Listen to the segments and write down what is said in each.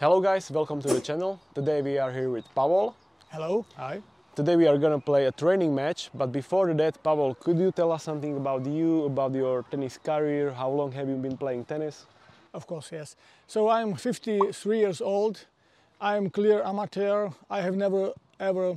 Hello guys, welcome to the channel. Today we are here with Pavel. Hello. Hi. Today we are gonna play a training match, but before that, Pavel, could you tell us something about you, about your tennis career? How long have you been playing tennis? Of course, yes. So I'm 53 years old. I'm clear amateur. I have never ever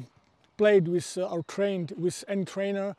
played with uh, or trained with any trainer.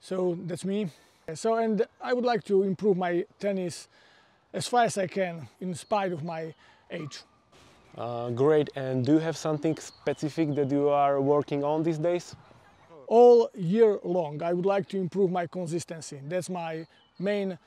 So that's me. So and I would like to improve my tennis as far as I can in spite of my age. Uh, great, and do you have something specific that you are working on these days? All year long, I would like to improve my consistency. That's my main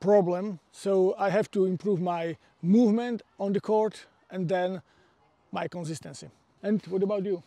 problem. So I have to improve my movement on the court and then my consistency. And what about you?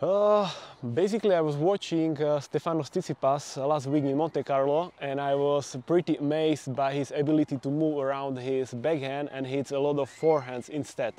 Uh, basically, I was watching uh, Stefanos Tsitsipas last week in Monte Carlo, and I was pretty amazed by his ability to move around his backhand and hits a lot of forehands instead.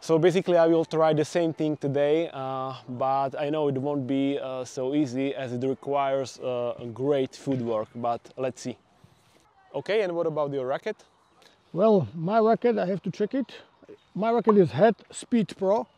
So basically, I will try the same thing today, uh, but I know it won't be uh, so easy as it requires uh, great footwork. But let's see. Okay, and what about your racket? Well, my racket, I have to check it. My racket is Head Speed Pro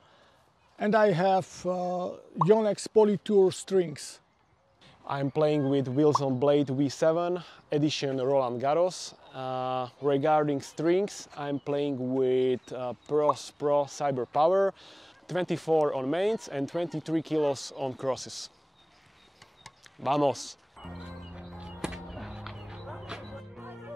and I have uh, Yonex Polytour strings. I'm playing with Wilson Blade V7 edition Roland Garros. Uh, regarding strings, I'm playing with uh, Pros Pro Cyber Power, 24 on mains and 23 kilos on crosses. Vamos!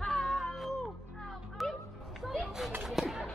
Ow! You Ow!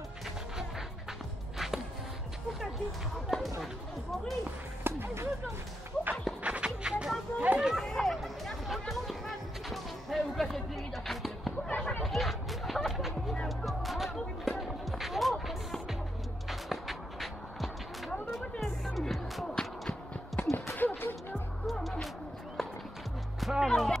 Vai, vai, vai.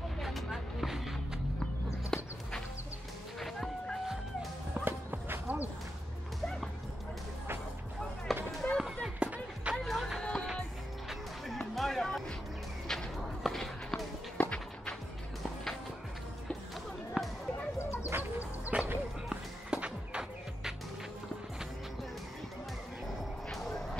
后面有吗？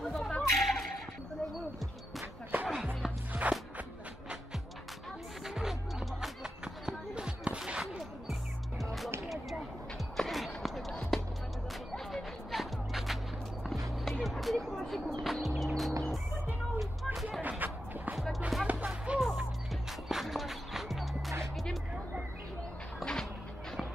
Vamos voltar.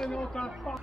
Oh,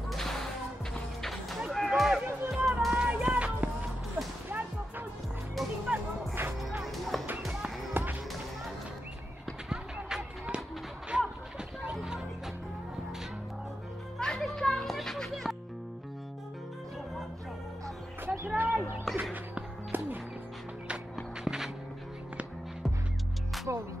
Sobie!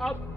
Obylaj,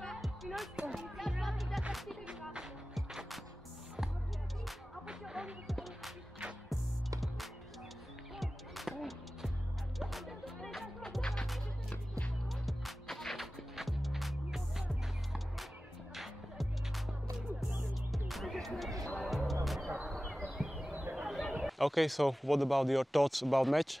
Okay, so what about your thoughts about match?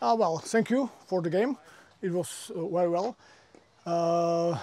Ah, well, thank you for the game. It was uh, very well. Uh,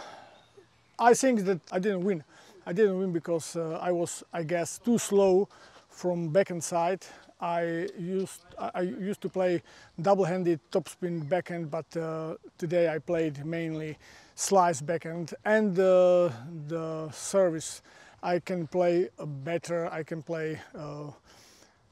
I think that I didn't win. I didn't win because uh, I was, I guess, too slow from backhand side. I used I used to play double-handed topspin backhand, but uh, today I played mainly slice backhand and uh, the service. I can play uh, better. I can play uh,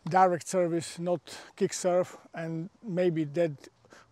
direct service, not kick serve, and maybe that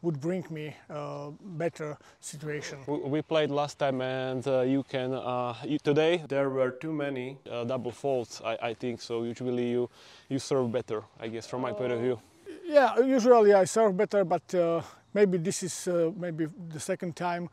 would bring me a better situation. We, played last time, and uh, you can. Uh, you, today there were too many uh, double faults. I, I think so. Usually you you serve better, I guess, from my point of view. Yeah, usually I serve better, but uh, maybe this is uh, maybe the second time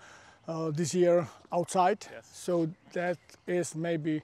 uh, this year outside. Yes. So that is maybe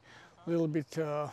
little bit uh,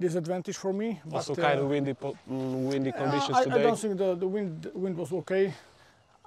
disadvantage for me. But, Also, uh, kind of windy, po- mm, windy conditions I, I today. don't think the, the wind wind was okay.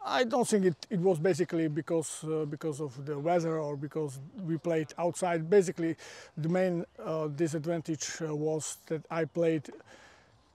I don't think it, it was basically because uh, because of the weather or because we played outside. Basically, the main uh, disadvantage uh, was that I played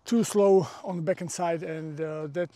too slow on the backhand side, and uh, that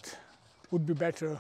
would be better uh,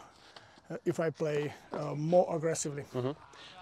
if I play uh, more aggressively.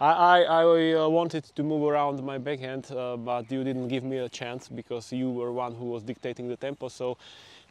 I, I, I uh, wanted to move around my backhand, uh, but you didn't give me a chance because you were one who was dictating the tempo. So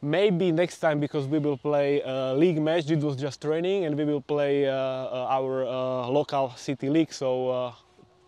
maybe next time, because we will play a league match, it was just training, and we will play uh, uh, our uh, local city league. So uh,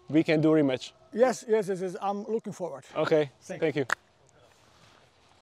we can do rematch. Yes, yes, yes, yes. I'm looking forward. Okay, Thank thank you.